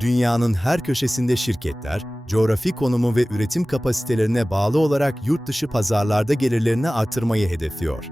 dünyanın her köşesinde şirketler, coğrafi konumu ve üretim kapasitelerine bağlı olarak yurt dışı pazarlarda gelirlerini artırmayı hedefliyor.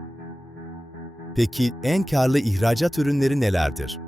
Peki en karlı ihracat ürünleri nelerdir?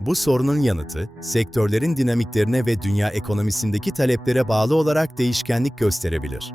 Bu sorunun yanıtı, sektörlerin dinamiklerine ve dünya ekonomisindeki taleplere bağlı olarak değişkenlik gösterebilir.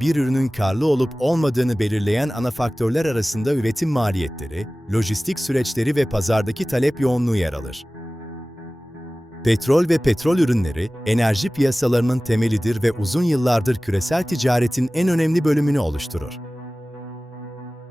Bir ürünün karlı olup olmadığını belirleyen ana faktörler arasında üretim maliyetleri, lojistik süreçleri ve pazardaki talep yoğunluğu yer alır. Petrol ve petrol ürünleri, enerji piyasalarının temelidir ve uzun yıllardır küresel ticaretin en önemli bölümünü oluşturur.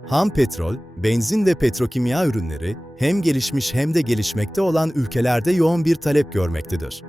Ham petrol, benzin ve petrokimya ürünleri hem gelişmiş hem de gelişmekte olan ülkelerde yoğun bir talep görmektedir.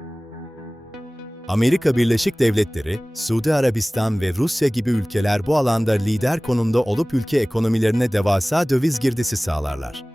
Amerika Birleşik Devletleri, Suudi Arabistan ve Rusya gibi ülkeler bu alanda lider konumda olup ülke ekonomilerine devasa döviz girdisi sağlarlar.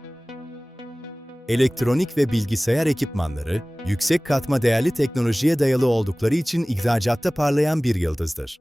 Elektronik ve bilgisayar ekipmanları, yüksek katma değerli teknolojiye dayalı oldukları için ihracatta parlayan bir yıldızdır.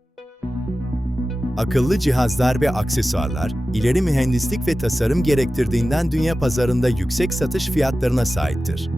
Akıllı cihazlar ve aksesuarlar, ileri mühendislik ve tasarım gerektirdiğinden dünya pazarında yüksek satış fiyatlarına sahiptir.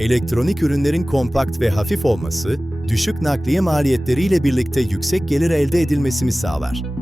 Elektronik ürünlerin kompakt ve hafif olması, düşük nakliye maliyetleriyle birlikte yüksek gelir elde edilmesini sağlar.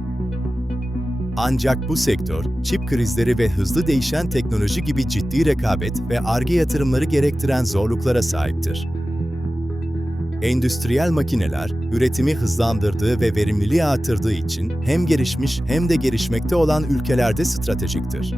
Ancak bu sektör, çip krizleri ve hızlı değişen teknoloji gibi ciddi rekabet ve arge yatırımları gerektiren zorluklara sahiptir. Endüstriyel makineler, üretimi hızlandırdığı ve verimliliği artırdığı için hem gelişmiş hem de gelişmekte olan ülkelerde stratejiktir.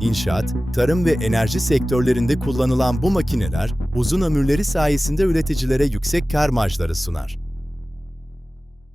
İnşaat, tarım ve enerji sektörlerinde kullanılan bu makineler, uzun ömürleri sayesinde üreticilere yüksek kar marjları sunar.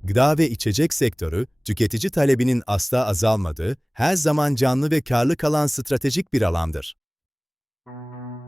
Gıda ve içecek sektörü, tüketici talebinin asla azalmadığı, her zaman canlı ve karlı kalan stratejik bir alandır.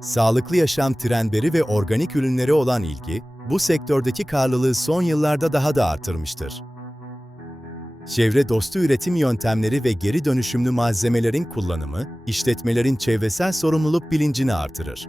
Sağlıklı yaşam trendleri ve organik ürünlere olan ilgi, bu sektördeki karlılığı son yıllarda daha da artırmıştır. Çevre dostu üretim yöntemleri ve geri dönüşümlü malzemelerin kullanımı, işletmelerin çevresel sorumluluk bilincini artırır.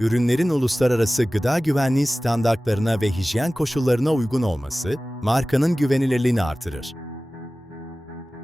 Ürünlerin uluslararası gıda güvenliği standartlarına ve hijyen koşullarına uygun olması, markanın güvenilirliğini artırır.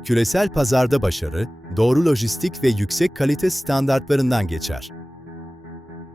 Küresel pazarda başarı, doğru lojistik ve yüksek kalite standartlarından geçer.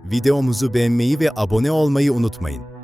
Videomuzu beğenmeyi ve abone olmayı unutmayın.